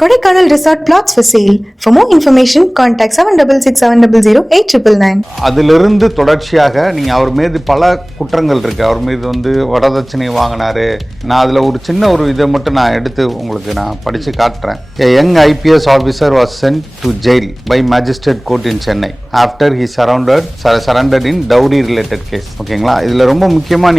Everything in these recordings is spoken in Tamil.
Kodaikanal resort flats for sale for more information contact seven double six seven double zero eight triple nine அதிலிருந்து தொடர்ச்சியாக நீங்கள் அவர் மீது பல குற்றங்கள் இருக்குது அவர் மீது வந்து வரதட்சணை வாங்கினாரு. நான் அதில் ஒரு சின்ன ஒரு இதை மட்டும் நான் எடுத்து உங்களுக்கு நான் படித்து காட்டுறேன். Young IPS officer was sent to jail by magistrate court in Chennai after he surrounded surrendered in dowry related case ஓகேங்களா இதில் ரொம்ப முக்கியமாக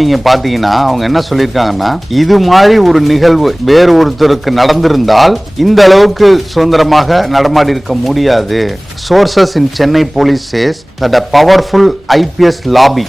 நீங்கள் பார்த்தீங்கன்னா அவங்க என்ன சொல்லியிருக்காங்கன்னா இது மாதிரி ஒரு நிகழ்வு வேறு ஒருத்தருக்கு நடந்திருந்தால் இந்த அளவுக்கு சுதந்திரமாக நடமாடி இருக்க முடியாது sources in Chennai police says that a powerful IPS lobby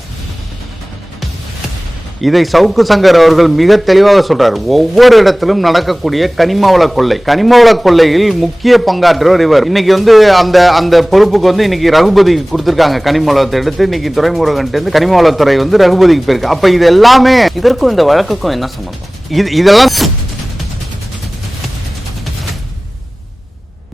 இதை சவுக்கு சங்கர் அவர்கள் மிக தெளிவாக சொல்றார். ஒவ்வொரு இடத்திலும் நடக்கக்கூடிய கனிமவள கொள்ளை. கனிமவள கொள்ளையில் முக்கிய பங்காற்றுவர் இவர். இன்னைக்கு வந்து அந்த அந்த பொறுப்புக்கு வந்து இன்னைக்கு ரகுபதி கொடுத்திருக்காங்க. கனிமவளத்தை எடுத்து இன்னைக்கு துறைமுருகன்ட்டு இருந்து கனிமவளத்துறை வந்து ரகுபதிக்கு போயிருக்கு. அப்ப இது எல்லாமே இதற்கும் இந்த வழக்குக்கும் என்ன சம்பந்தம்? இது இதெல்லாம்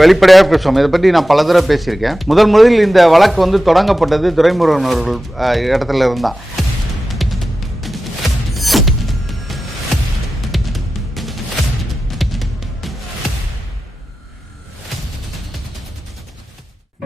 வெளிப்படையாக பேசுவோம் இதை பற்றி நான் பல தடவை பேசியிருக்கேன். முதல் முதலில் இந்த வழக்கு வந்து தொடங்கப்பட்டது துரைமுருகன் அவர்கள் இடத்துல இருந்தான்.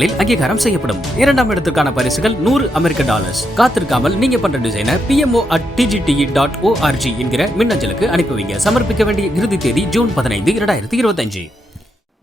தளங்களில் அங்கீகாரம் செய்யப்படும். இரண்டாம் இடத்திற்கான பரிசுகள் நூறு அமெரிக்க டாலர்ஸ். காத்திருக்காமல் நீங்க பண்ற டிசைனை PMO at DGTE dot ORG என்கிற மின்னஞ்சலுக்கு அனுப்பி வைங்க. சமர்ப்பிக்க வேண்டிய இறுதி தேதி ஜூன் பதினைந்து இரண்டாயிரத்தி இருபத்தஞ்சு.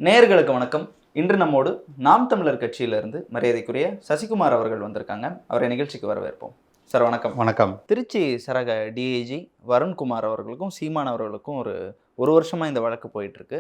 நேயர்களுக்கு வணக்கம். இன்று நம்மோடு நாம் தமிழர் கட்சியிலிருந்து மரியாதைக்குரிய சசிகுமார் அவர்கள் வந்திருக்காங்க. அவரை நிகழ்ச்சிக்கு வரவேற்போம். சார் வணக்கம். வணக்கம். திருச்சி சரக டிஐஜி வருண்குமார் அவர்களுக்கும் சீமான் அவர்களுக்கும் ஒரு ஒரு வருஷமாக இந்த வழக்கு போயிட்டுருக்கு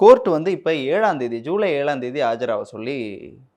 கோர்ட் வந்து இப்போ ஏழாம் தேதி ஜூலை ஏழாம் தேதி ஆஜராக சொல்லி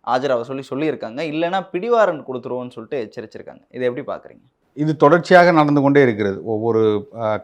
ஆஜராக சொல்லி சொல்லியிருக்காங்க. இல்லைன்னா பிடிவாரன் கொடுத்துருவோன்னு சொல்லிட்டு எச்சரிச்சிருக்காங்க. இதை எப்படி பார்க்குறீங்க இது தொடர்ச்சியாக நடந்து கொண்டே இருக்கிறது. ஒவ்வொரு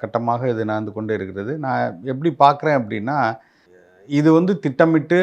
கட்டமாக இது நடந்து கொண்டே இருக்கிறது. நான் எப்படி பார்க்குறேன் அப்படின்னா இது வந்து திட்டமிட்டு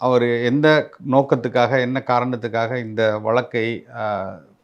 அவர் எந்த நோக்கத்துக்காக என்ன காரணத்துக்காக இந்த வழக்கை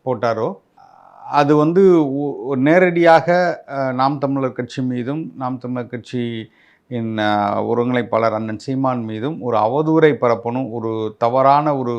போட்டாரோ அது வந்து ஒ- நேரடியாக நாம் தமிழர் கட்சி மீதும் நாம் தமிழர் கட்சி ஒருங்கிணைப்பாளர் அண்ணன் சீமான் மீதும் ஒரு அவதூறை பரப்பணும் ஒரு தவறான ஒரு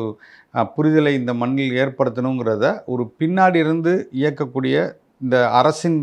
புரிதலை இந்த மண்ணில் ஏற்படுத்தணுங்கிறத ஒரு பின்னாடி இருந்து இயக்கக்கூடிய இந்த அரசின்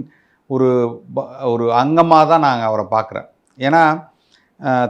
ஒரு ஒரு அங்கமாக தான் நாங்கள் அவரை பார்க்குறேன். ஏன்னா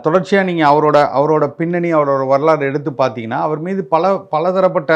தொடர்ச்சியாக நீங்கள் அவரோட அவரோட பின்னணி அவரோட வரலாறு எடுத்து பார்த்தீங்கன்னா அவர் மீது பல பலதரப்பட்ட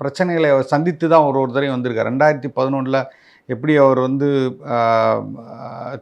பிரச்சனைகளை அவர் சந்தித்து தான் ஒரு ஒரு வந்திருக்கார். ரெண்டாயிரத்தி பதினொன்றில் எப்படி அவர் வந்து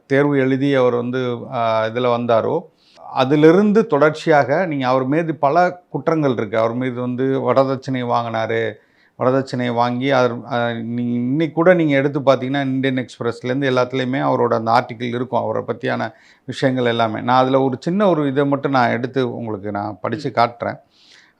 தேர்வு எழுதி அவர் வந்து இதில் வந்தாரோ அதிலிருந்து தொடர்ச்சியாக நீங்கள் அவர் மீது பல குற்றங்கள் இருக்குது அவர் மீது வந்து வரதட்சணை வாங்கினாரு. வரதட்சணை வாங்கி அது நீங்கள் இன்னைக்கு கூட நீங்கள் எடுத்து பார்த்தீங்கன்னா இந்தியன் எக்ஸ்பிரஸ்லேருந்து எல்லாத்துலேயுமே அவரோட அந்த ஆர்டிக்கிள் இருக்கும். அவரை பற்றியான விஷயங்கள் எல்லாமே. நான் அதில் ஒரு சின்ன ஒரு இதை மட்டும் நான் எடுத்து உங்களுக்கு நான் படித்து காட்டுறேன்.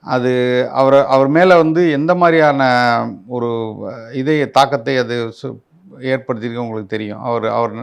அது அவர் அவர் மேலே வந்து எந்த மாதிரியான ஒரு இதை தாக்கத்தை அது சு- ஏற்படுத்தியிருக்கு உங்களுக்கு தெரியும். அவர் அவர்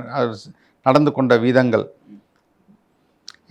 நடந்து கொண்ட விதங்கள்.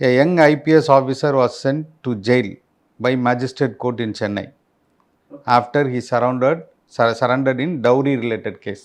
A young IPS officer was sent to jail by magistrate court in Chennai after he surrounded sur surrendered in dowry related case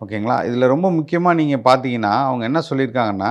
ஓகேங்களா இதில் ரொம்ப முக்கியமாக நீங்கள் பார்த்தீங்கன்னா அவங்க என்ன சொல்லியிருக்காங்கன்னா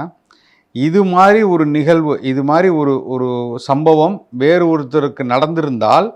இது மாதிரி ஒரு நிகழ்வு இது மாதிரி ஒரு ஒரு சம்பவம் வேறு ஒருத்தருக்கு நடந்திருந்தால்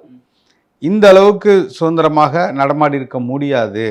இந்த அளவுக்கு சுதந்திரமாக நடமாடி இருக்க முடியாது.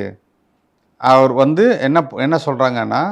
அவர் வந்து என்ன என்ன சொல்கிறாங்கன்னா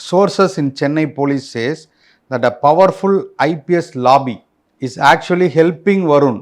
sources in Chennai police says that a powerful IPS lobby is actually helping Varun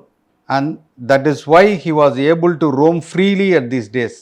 and that is why he was able to roam freely at these days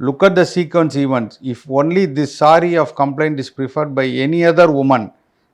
look at the sequence events if only this sort of complaint is preferred by any other woman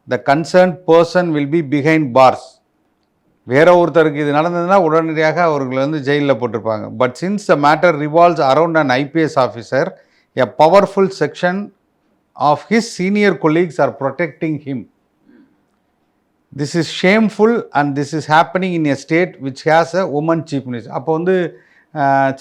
the concern person will be behind bars வேற ஒருத்தருக்கு இது நடந்ததுன்னா உடனடியாக அவர்களை வந்து ஜெயிலில் போட்டிருப்பாங்க. But since the matter revolves around an IPS officer a powerful section of his senior colleagues are protecting him this is shameful and this is happening in a state which has a woman chief minister அப்போ வந்து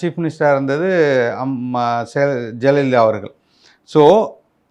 சீஃப் மினிஸ்டராக இருந்தது அம்மா செ- ஜெயலலிதா அவர்கள். ஸோ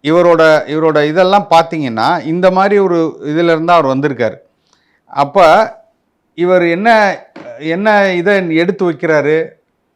இவரோட இவரோட இதெல்லாம் பார்த்தீங்கன்னா இந்த மாதிரி ஒரு இதிலிருந்து அவர் வந்திருக்கார். அப்போ இவர் என்ன என்ன இதை எடுத்து வைக்கிறாரு?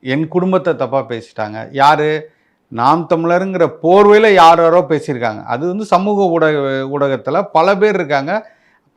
என் குடும்பத்தை தப்பாக பேசிட்டாங்க. யார்? நாம் தமிழருங்கிற போர்வையில் யார் யாரோ பேசியிருக்காங்க. அது வந்து சமூக ஊடக ஊடகத்தில் பல பேர் இருக்காங்க.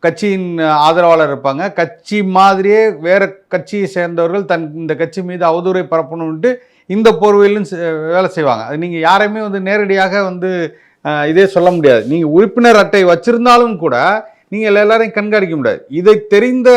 கட்சியின் ஆதரவாளர் இருப்பாங்க. கட்சி மாதிரியே வேறு கட்சியை சேர்ந்தவர்கள் தன் இந்த கட்சி மீது அவதூறை பரப்பணுன்ட்டு இந்த போர்வையிலும் செ- வேலை செய்வாங்க. அது நீங்கள் யாரையுமே வந்து நேரடியாக வந்து இதே சொல்ல முடியாது. நீங்கள் உறுப்பினர் அட்டை வச்சுருந்தாலும் கூட நீங்கள் எல்லாரையும் கண்காணிக்க முடியாது. இதை தெரிந்த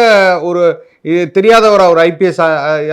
ஒரு இது ஒரு ஐபிஎஸ்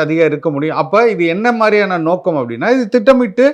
அதிகம் இருக்க முடியும். அப்போ இது என்ன மாதிரியான நோக்கம் அப்படின்னா இது திட்டமிட்டு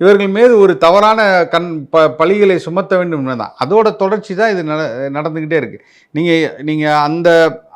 இவர்கள் மீது ஒரு தவறான கண் ப பழிகளை சுமத்த வேண்டும் தான் அதோட தொடர்ச்சி தான் இது நட நடந்துக்கிட்டே இருக்குது நீங்கள் நீங்கள் அந்த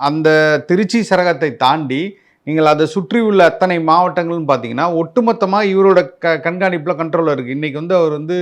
அந்த திருச்சி சரகத்தை தாண்டி நீங்கள் அதை சுற்றி உள்ள அத்தனை மாவட்டங்களும் பார்த்தீங்கன்னா ஒட்டுமொத்தமாக இவரோட க கண்காணிப்பில் கண்ட்ரோலில் இருக்குது இன்றைக்கி வந்து அவர் வந்து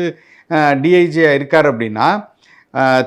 டிஐஜியாக இருக்கார் அப்படின்னா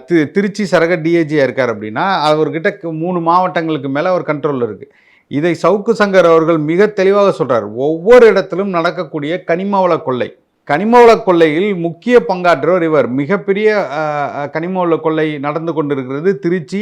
தி திருச்சி சரக டிஏஜியாக இருக்கார் அப்படின்னா அவர்கிட்ட மூணு மாவட்டங்களுக்கு மேலே அவர் கண்ட்ரோலில் இருக்குது இதை சவுக்கு சங்கர் அவர்கள் மிக தெளிவாக சொல்கிறார் ஒவ்வொரு இடத்திலும் நடக்கக்கூடிய கனிமவள கொள்ளை. கனிமவள கொள்ளையில் முக்கிய பங்காற்றவர் இவர். மிகப்பெரிய கனிமவள கொள்ளை நடந்து கொண்டிருக்கிறது திருச்சி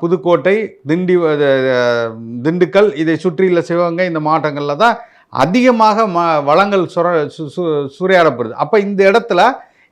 புதுக்கோட்டை திண்டி திண்டுக்கல் இதை சுற்றியுள்ள சிவகங்கை இந்த மாவட்டங்களில் தான் அதிகமாக ம வளங்கள் சுர சு சு- சூறையாடப்படுது. அப்போ இந்த இடத்துல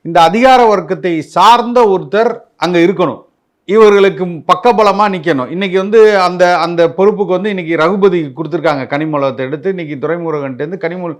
இந்த அதிகார வர்க்கத்தை சார்ந்த ஒருத்தர் அங்கே இருக்கணும். இவர்களுக்கு பக்கபலமாக நிற்கணும் இன்றைக்கி வந்து அந்த அந்த பொறுப்புக்கு வந்து இன்றைக்கி ரகுபதி கொடுத்துருக்காங்க. கனிமூலத்தை எடுத்து இன்றைக்கி துறைமுருகன்ட்டேருந்து கனிமூல்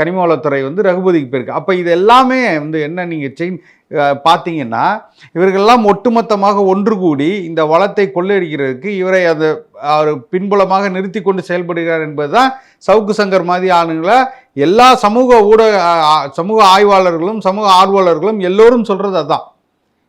கனிமூலத்துறை வந்து ரகுபதிக்கு போயிருக்கு. அப்போ இது எல்லாமே வந்து என்ன நீங்கள் செயின் பார்த்தீங்கன்னா இவர்களெல்லாம் ஒட்டுமொத்தமாக ஒன்று கூடி இந்த வளத்தை கொள்ளையடிக்கிறதுக்கு இவரை அதை அவர் பின்புலமாக நிறுத்தி கொண்டு செயல்படுகிறார் என்பதுதான் சவுக்கு சங்கர் மாதிரி ஆளுங்களை எல்லா சமூக ஊடக சமூக ஆய்வாளர்களும் சமூக ஆர்வலர்களும் எல்லோரும் சொல்கிறது அதான்.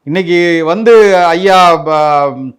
இன்றைக்கி வந்து ஐயா ப-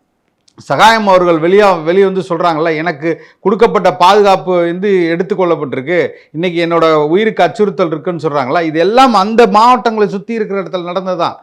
சகாயம் அவர்கள் வெளியே வெளியே வந்து சொல்கிறாங்கல்ல எனக்கு கொடுக்கப்பட்ட பாதுகாப்பு வந்து எடுத்துக்கொள்ளப்பட்டிருக்கு இன்றைக்கி என்னோடய உயிருக்கு அச்சுறுத்தல் இருக்குன்னு சொல்கிறாங்களா இது எல்லாம் அந்த மாவட்டங்களை சுற்றி இருக்கிற இடத்துல நடந்ததுதான்.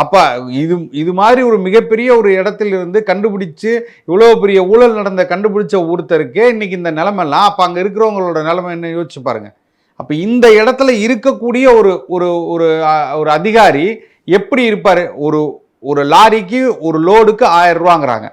அப்போ இது இது மாதிரி ஒரு மிகப்பெரிய ஒரு இடத்துல இருந்து கண்டுபிடிச்சு இவ்வளோ பெரிய ஊழல் நடந்த கண்டுபிடிச்ச ஒருத்தருக்கே இன்னைக்கு இந்த நிலமெல்லாம் அப்போ அங்கே இருக்கிறவங்களோட நிலமை என்ன யோசிச்சு பாருங்கள் அப்போ இந்த இடத்துல இருக்கக்கூடிய ஒரு ஒரு ஒரு ஒரு அதிகாரி எப்படி இருப்பார்? ஒரு ஒரு லாரிக்கு ஒரு லோடுக்கு ஆயிரம் ரூபாங்கிறாங்க.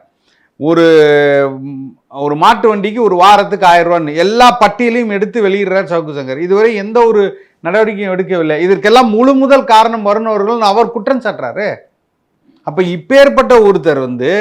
ஒரு ஒரு மாட்டு வண்டிக்கு ஒரு வாரத்துக்கு ஆயிரம் ரூபான்னு எல்லா பட்டியலையும் எடுத்து வெளியிடுறார் சவுக்கு சங்கர். இதுவரை எந்த ஒரு நடவடிக்கையும் எடுக்கவில்லை. இதற்கெல்லாம் முழு முதல் காரணம் வருண் அவர்கள் அவர் குற்றம் சாட்டுறாரு. அப்ப இப்பேற்பட்ட ஒருத்தர் வந்து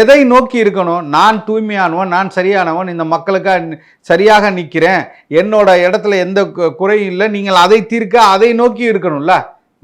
எதை நோக்கி இருக்கணும்? நான் தூய்மையானவன் நான் சரியானவன் இந்த மக்களுக்காக சரியாக நிற்கிறேன் என்னோட இடத்துல எந்த குறையும் இல்லை. நீங்கள் அதை தீர்க்க அதை நோக்கி இருக்கணும்ல.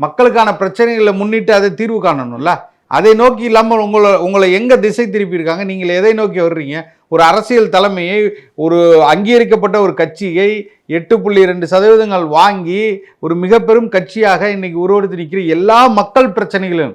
மக்களுக்கான பிரச்சனைகளை முன்னிட்டு அதை தீர்வு காணணும்ல. அதை நோக்கி இல்லாமல் உங்களை உங்களை எங்கே திசை திருப்பியிருக்காங்க நீங்கள் எதை நோக்கி வர்றீங்க? ஒரு அரசியல் தலைமையை ஒரு அங்கீகரிக்கப்பட்ட ஒரு கட்சியை எட்டு புள்ளி ரெண்டு சதவீதங்கள் வாங்கி ஒரு மிக பெரும் கட்சியாக இன்னைக்கு உருவெடுத்து நிற்கிற எல்லா மக்கள் பிரச்சனைகளும்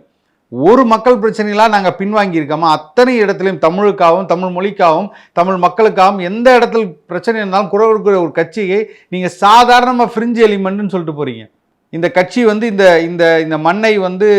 ஒரு மக்கள் பிரச்சனைகளாக நாங்கள் பின்வாங்கி இருக்கோமா? அத்தனை இடத்துலையும் தமிழுக்காகவும் தமிழ் மொழிக்காகவும் தமிழ் மக்களுக்காகவும் எந்த இடத்துல பிரச்சனை இருந்தாலும் குரல் கொடுக்குற ஒரு கட்சியை நீங்கள் சாதாரணமாக ஃப்ரிஞ்சு எலிமெண்ட்னு சொல்லிட்டு போகிறீங்க இந்த கட்சி வந்து இந்த இந்த இந்த மண்ணை வந்து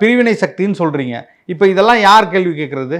பிரிவினை சக்தின்னு சொல்கிறீங்க இப்போ இதெல்லாம் யார் கேள்வி கேட்குறது?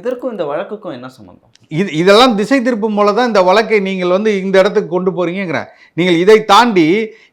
இதற்கும் இந்த வழக்குக்கும் என்ன சம்மந்தம் இது இதெல்லாம் திசை திருப்பும் போல தான் இந்த வழக்கை நீங்கள் வந்து இந்த இடத்துக்கு கொண்டு போகிறீங்கிறேன் நீங்கள் இதை தாண்டி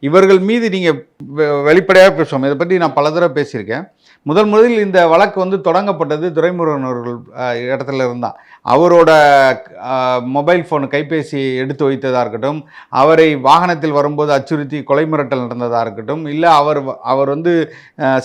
இவர்கள் மீது நீங்கள் வெளிப்படையாக பேசுவோம். இதை பற்றி நான் பல தடவை பேசியிருக்கேன். முதல் முதலில் இந்த வழக்கு வந்து தொடங்கப்பட்டது துரைமுருகன் அவர்கள் இடத்துல இருந்தான். அவரோட மொபைல் ஃபோன் கைபேசி எடுத்து வைத்ததாக இருக்கட்டும் அவரை வாகனத்தில் வரும்போது அச்சுறுத்தி கொலை மிரட்டல் நடந்ததாக இருக்கட்டும் இல்லை அவர் அவர் வந்து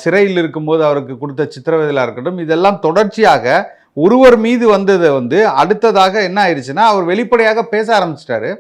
சிறையில் இருக்கும்போது அவருக்கு கொடுத்த சித்திரவதையாக இருக்கட்டும் இதெல்லாம் தொடர்ச்சியாக ஒருவர் மீது வந்தது வந்து அடுத்ததாக என்ன ஆயிடுச்சுன்னா அவர் வெளிப்படையாக பேச ஆரம்பிச்சிட்டாரு.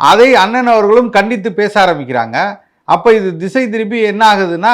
அதை அண்ணன் அவர்களும் கண்டித்து பேச ஆரம்பிக்கிறாங்க. அப்போ இது திசை திருப்பி என்ன ஆகுதுன்னா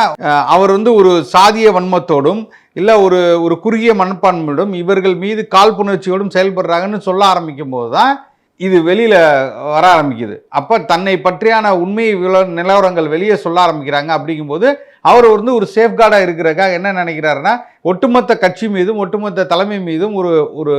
அவர் வந்து ஒரு சாதிய வன்மத்தோடும் இல்லை ஒரு ஒரு குறுகிய மனப்பான்மையோடும் இவர்கள் மீது காழ்ப்புணர்ச்சியோடும் செயல்படுறாங்கன்னு சொல்ல ஆரம்பிக்கும் போது தான் இது வெளியில் வர ஆரம்பிக்குது. அப்போ தன்னை பற்றியான உண்மை நிலவரங்கள் வெளியே சொல்ல ஆரம்பிக்கிறாங்க. அப்படிங்கும்போது அவர் வந்து ஒரு சேஃப்கார்டாக இருக்கிறக்காக என்ன நினைக்கிறாருன்னா ஒட்டுமொத்த கட்சி மீதும் ஒட்டுமொத்த தலைமை மீதும் ஒரு ஒரு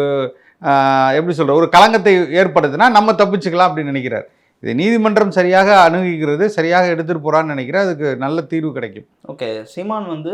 எப்படி சொல்கிற ஒரு களங்கத்தை ஏற்படுத்தினா நம்ம தப்பிச்சுக்கலாம் அப்படின்னு நினைக்கிறார். இதை நீதிமன்றம் சரியாக அணுகுகிறது சரியாக எடுத்துகிட்டு போகிறான்னு நினைக்கிறேன். அதுக்கு நல்ல தீர்வு கிடைக்கும். ஓகே சீமான் வந்து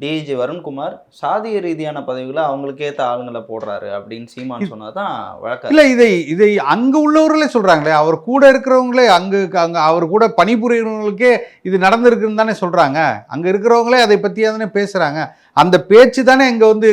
டிஐஜி வருண்குமார் சாதிய ரீதியான பதவிகளை அவங்களுக்கு ஏற்ற ஆளுங்களை போடுறாரு அப்படின்னு சீமான் சொன்னதான் வழக்கம் இல்லை இதை இதை அங்கே உள்ளவர்களே சொல்கிறாங்களே அவர் கூட இருக்கிறவங்களே அங்கே அங்கே அவர் கூட பணிபுரியறவங்களுக்கே இது நடந்திருக்குன்னு தானே சொல்கிறாங்க அங்கே இருக்கிறவங்களே அதை பற்றி தானே பேசுகிறாங்க அந்த பேச்சு தானே இங்கே வந்து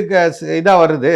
இதாக வருது.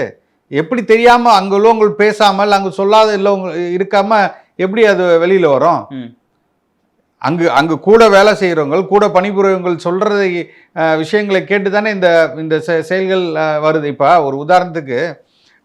எப்படி தெரியாமல் அங்கே உள்ளவங்க பேசாமல் அங்கே சொல்லாத இல்லவங்க இருக்காமல் எப்படி அது வெளியில் வரும். அங்கு அங்கு கூட வேலை செய்கிறவங்க கூட பணிபுரியவங்க சொல்கிறத விஷயங்களை கேட்டு தானே இந்த இந்த செயல்கள் வருது இப்போ ஒரு உதாரணத்துக்கு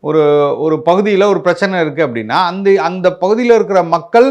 ஒரு ஒரு பகுதியில் ஒரு பிரச்சனை இருக்குது அப்படின்னா அந்த அந்த பகுதியில் இருக்கிற மக்கள்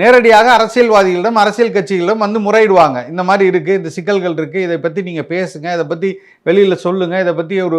நேரடியாக அரசியல்வாதிகளிடம் அரசியல் கட்சிகளிடம் வந்து முறையிடுவாங்க. இந்த மாதிரி இருக்குது இந்த சிக்கல்கள் இருக்குது இதை பற்றி நீங்கள் பேசுங்க இதை பற்றி வெளியில் சொல்லுங்கள் இதை பற்றி ஒரு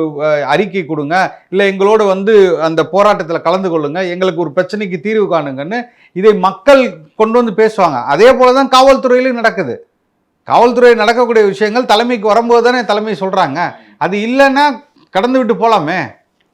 அறிக்கை கொடுங்க இல்லை எங்களோட வந்து அந்த போராட்டத்தில் கலந்து கொள்ளுங்கள் எங்களுக்கு ஒரு பிரச்சனைக்கு தீர்வு காணுங்கன்னு இதை மக்கள் கொண்டு வந்து பேசுவாங்க. அதே போல தான் காவல்துறையிலும் நடக்குது. காவல்துறை நடக்கக்கூடிய விஷயங்கள் தலைமைக்கு வரும்போது தானே தலைமை சொல்கிறாங்க அது இல்லைன்னா கடந்து விட்டு போகலாமே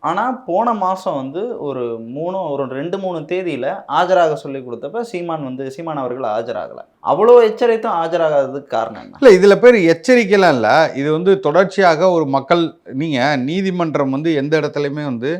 ஆனால் போன மாதம் வந்து ஒரு மூணு ஒரு ரெண்டு மூணு தேதியில் ஆஜராக சொல்லி கொடுத்தப்ப சீமான் வந்து சீமான் அவர்கள் ஆஜராகலை. அவ்வளோ எச்சரித்தும் ஆஜராகாததுக்கு காரணம் இல்லை இதில் பேர் எச்சரிக்கைலாம் இல்லை. இது வந்து தொடர்ச்சியாக ஒரு மக்கள் நீங்கள் நீதிமன்றம் வந்து எந்த இடத்துலையுமே வந்து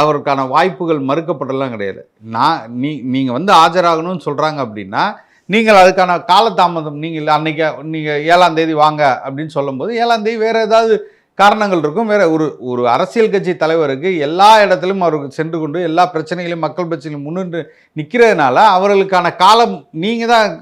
அவருக்கான வாய்ப்புகள் மறுக்கப்படலாம் கிடையாது. நான் நீ நீங்கள் வந்து ஆஜராகணும்னு சொல்கிறாங்க அப்படின்னா நீங்கள் அதுக்கான காலதாமதம் நீங்கள் அன்னைக்கு நீங்கள் ஏழாம் தேதி வாங்க அப்படின்னு சொல்லும்போது ஏழாம் தேதி வேறு ஏதாவது காரணங்கள் இருக்கும். வேற ஒரு ஒரு அரசியல் கட்சி தலைவருக்கு எல்லா இடத்திலும் அவருக்கு சென்று கொண்டு எல்லா பிரச்சனைகளையும் மக்கள் பிரச்சனைகளையும் முன்னின்று நிற்கிறதுனால அவர்களுக்கான காலம் நீங்கள் தான்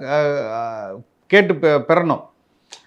கேட்டு பெ- பெறணும்.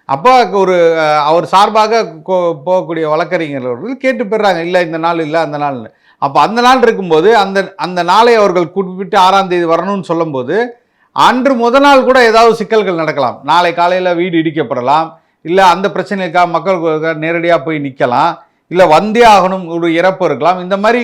அப்போ ஒரு அவர் சார்பாக கோ- போகக்கூடிய வழக்கறிஞர்கள் கேட்டு பெறாங்க. இல்லை இந்த நாள் இல்லை அந்த நாள்னு அப்போ அந்த நாள் இருக்கும்போது அந்த அந்த நாளை அவர்கள் குறிப்பிட்டு ஆறாம் தேதி வரணும்னு சொல்லும்போது அன்று முத நாள் கூட ஏதாவது சிக்கல்கள் நடக்கலாம். நாளை காலையில் வீடு இடிக்கப்படலாம். இல்லை அந்த பிரச்சனைக்காக மக்கள் நேரடியாக போய் நிற்கலாம் இல்லை வந்தே ஆகணும் ஒரு இறப்பு இருக்கலாம். இந்த மாதிரி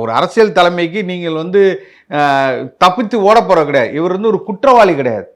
ஒரு அரசியல் தலைமைக்கு நீங்கள் வந்து தப்பித்து ஓட போகிற கிடையாது. இவர் வந்து ஒரு குற்றவாளி கிடையாது.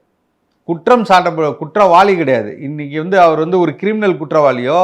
குற்றம் சாட்டப்பட குற்றவாளி கிடையாது. இன்றைக்கி வந்து அவர் வந்து ஒரு கிரிமினல் குற்றவாளியோ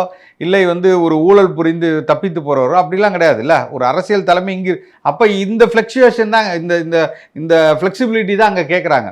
இல்லை வந்து ஒரு ஊழல் புரிந்து தப்பித்து போகிறவரோ அப்படிலாம் கிடையாது இல்லை? ஒரு அரசியல் தலைமை இங்கே அப்போ இந்த ஃப்ளக்சுவேஷன் தான் இந்த இந்த இந்த ஃப்ளெக்சிபிலிட்டி தான் அங்கே கேட்குறாங்க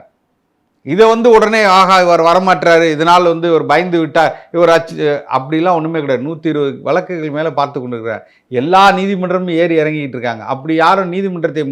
இதை வந்து உடனே ஆஹா இவர் வரமாட்டாரு இதனால் வந்து இவர் பயந்து விட்டார் இவர் அச்சு அப்படிலாம் ஒன்றுமே கிடையாது. நூற்றி இருபது வழக்குகள் மேலே பார்த்து கொண்டு இருக்கிறார் எல்லா நீதிமன்றமும் ஏறி இறங்கிட்டு இருக்காங்க. அப்படி யாரும் நீதிமன்றத்தை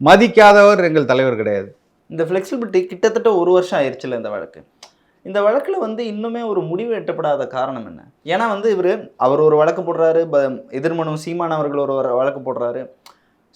மதிக்காதவர் எங்கள் தலைவர் கிடையாது. இந்த ஃப்ளெக்சிபிலிட்டி கிட்டத்தட்ட ஒரு வருஷம் ஆயிடுச்சுல இந்த வழக்கு. இந்த வழக்கில் வந்து இன்னுமே ஒரு முடிவு எட்டப்படாத காரணம் என்ன? ஏன்னா வந்து இவர் அவர் ஒரு வழக்கு போடுறாரு ப எதிர்மனு சீமான் அவர்கள் ஒரு வழக்கு போடுறாரு.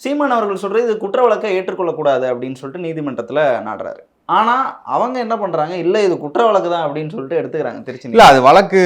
சீமான் அவர்கள் சொல்கிறது இது குற்ற வழக்கை ஏற்றுக்கொள்ளக்கூடாது அப்படின்னு சொல்லிட்டு நீதிமன்றத்தில் நாடுறாரு. ஆனால் அவங்க என்ன பண்ணுறாங்க இல்லை இது குற்ற வழக்கு தான் அப்படின்னு சொல்லிட்டு எடுத்துக்கிறாங்க திருச்சி இல்லை அது வழக்கு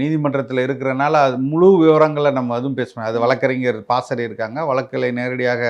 நீதிமன்றத்தில் இருக்கிறனால அது முழு விவரங்களை நம்ம அதுவும் பேசணும் அது வழக்கறிஞர் பாசறை இருக்காங்க. வழக்குகளை நேரடியாக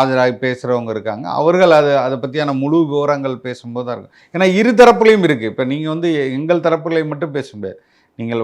ஆஜராகி பேசுகிறவங்க இருக்காங்க. அவர்கள் அது அதை பற்றியான முழு விவரங்கள் பேசும்போது தான் இருக்கும். ஏன்னா இரு தரப்புலையும் இருக்குது இப்போ நீங்கள் வந்து எங்கள் தரப்புகளை மட்டும் பேச முடியாது. நீங்கள்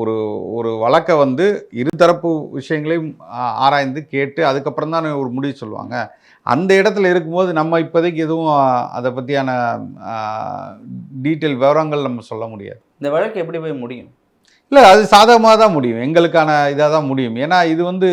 ஒரு ஒரு வழக்கை வந்து இருதரப்பு விஷயங்களையும் ஆராய்ந்து கேட்டு அதுக்கப்புறம் தான் ஒரு முடிவு சொல்லுவாங்க. அந்த இடத்துல இருக்கும்போது நம்ம இப்போதைக்கு எதுவும் அதை பற்றியான டீட்டெயில் விவரங்கள் நம்ம சொல்ல முடியாது. இந்த வழக்கு எப்படி போய் முடியும்? இல்லை அது சாதகமாக தான் முடியும். எங்களுக்கான இதாக தான் முடியும். ஏன்னா இது வந்து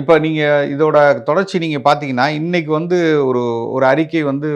இப்போ நீங்கள் இதோட தொடர்ச்சி நீங்கள் பார்த்தீங்கன்னா இன்னைக்கு வந்து ஒரு ஒரு அறிக்கை வந்து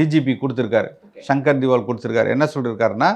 டிஜிபி கொடுத்துருக்காரு. சங்கர் திவால் கொடுத்துருக்காரு. என்ன சொல்லியிருக்காருன்னா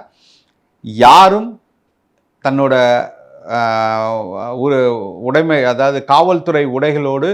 யாரும் தன்னோட ஒரு உடைமை அதாவது காவல்துறை உடைகளோடு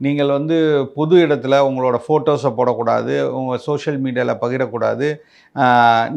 நீங்கள் வந்து பொது இடத்துல உங்களோட ஃபோட்டோஸை போடக்கூடாது உங்கள் சோஷியல் மீடியாவில் பகிரக்கூடாது.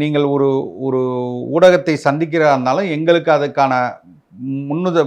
நீங்கள் ஒரு ஒரு ஊடகத்தை சந்திக்கிறதா இருந்தாலும் எங்களுக்கு அதுக்கான முன்னுத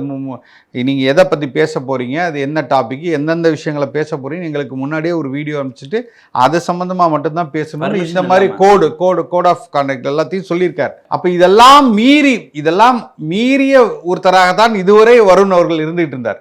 நீங்கள் எதை பற்றி பேச போகிறீங்க அது என்ன டாபிக் எந்தெந்த விஷயங்களை பேச போகிறீங்க எங்களுக்கு முன்னாடியே ஒரு வீடியோ அனுப்பிச்சிட்டு அது சம்மந்தமாக மட்டும்தான் பேசணும் இந்த மாதிரி. Code code code of conduct எல்லாத்தையும் சொல்லியிருக்கார். அப்போ இதெல்லாம் மீறி இதெல்லாம் மீறிய ஒருத்தராக தான் இதுவரை வருண் அவர்கள் இருந்துகிட்டு இருந்தார்.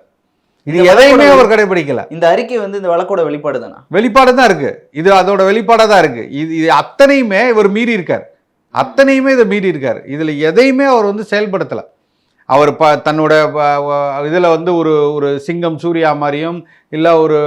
இது எதையுமே அவர் கடைபிடிக்கல. இந்த அறிக்கை வந்து இந்த வழக்கோட வெளிப்பாடு தானா? வெளிப்பாடு தான் இருக்கு. இது அதோட வெளிப்பாடாக தான் இருக்கு. இது இது அத்தனையுமே இவர் மீறி இருக்கார். அத்தனையுமே இதை மீறி இருக்கார். இதில் எதையுமே அவர் வந்து செயல்படுத்தலை. அவர் ப தன்னோட இதில் வந்து ஒரு ஒரு சிங்கம் சூர்யா மாதிரியும் இல்லை ஒரு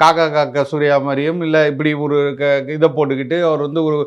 காக்கா காக்கா சூர்யா மாதிரியும் இல்லை இப்படி ஒரு க இதை போட்டுக்கிட்டு அவர் வந்து ஒரு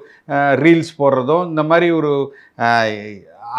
ரீல்ஸ் போடுறதும் இந்த மாதிரி ஒரு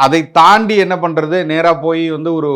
அதை தாண்டி என்ன பண்ணுறது நேராக போய் வந்து ஒரு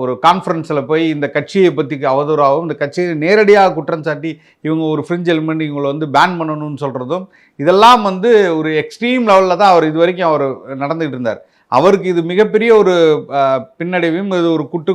ஒரு கான்ஃபரன்ஸில் போய் இந்த கட்சியை பற்றி அவதூறாகவும் இந்த கட்சியை நேரடியாக குற்றம் சாட்டி இவங்க ஒரு ஃப்ரிஞ்ச் எலிமெண்ட் இவங்களை வந்து பேன் பண்ணணும்னு சொல்கிறதும் இதெல்லாம் வந்து ஒரு எக்ஸ்ட்ரீம் லெவலில் தான் அவர் இது வரைக்கும் அவர் நடந்துகிட்டு இருந்தார். அவருக்கு இது மிகப்பெரிய ஒரு பின்னடைவும் இது ஒரு குட்டு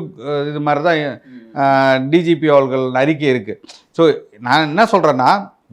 இது மாதிரி தான் டிஜிபி அவர்கள் அறிக்கை இருக்குது ஸோ நான் என்ன சொல்கிறேன்னா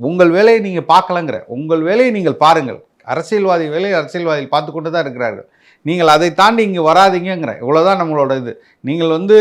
உங்கள் வேலையை நீங்கள் பார்க்கலங்கிற உங்கள் வேலையை நீங்கள் பாருங்கள். அரசியல்வாதி வேலையை அரசியல்வாதிகள் பார்த்து கொண்டு தான் இருக்கிறார்கள். நீங்கள் அதை தாண்டி இங்கே வராதிங்கிற இவ்வளோதான் நம்மளோட இது. நீங்கள் வந்து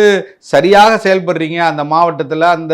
சரியாக செயல்படுறீங்க அந்த மாவட்டத்தில் அந்த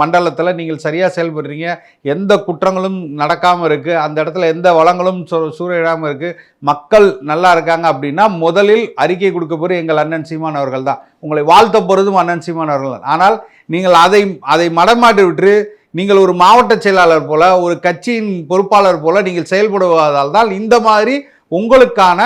மண்டலத்தில் நீங்கள் சரியாக செயல்படுறீங்க எந்த குற்றங்களும் நடக்காமல் இருக்குது அந்த இடத்துல எந்த வளங்களும் சு- சூறையிடாமல் இருக்குது மக்கள் நல்லா இருக்காங்க அப்படின்னா முதலில் அறிக்கை கொடுக்க போகிற எங்கள் அண்ணன் சீமான் அவர்கள் தான். உங்களை வாழ்த்த போகிறதும் அண்ணன் சீமான் அவர்கள் தான். ஆனால் நீங்கள் அதை அதை மடமாட்டி விட்டு நீங்கள் ஒரு மாவட்ட செயலாளர் போல ஒரு கட்சியின் பொறுப்பாளர் போல நீங்கள் செயல்படுவதால் தான் இந்த மாதிரி உங்களுக்கான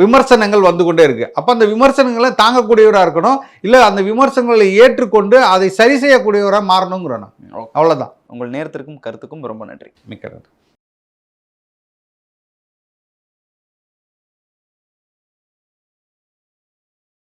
விமர்சனங்கள் வந்து கொண்டே இருக்கு. அப்போ அந்த விமர்சனங்களை தாங்கக்கூடியவராக இருக்கணும். இல்லை அந்த விமர்சனங்களை ஏற்றுக்கொண்டு அதை சரி செய்யக்கூடியவராக மாறணுங்கிறோம் நான். அவ்வளோதான் உங்கள் நேரத்திற்கும் கருத்துக்கும் ரொம்ப நன்றி. மிக்க நன்றி.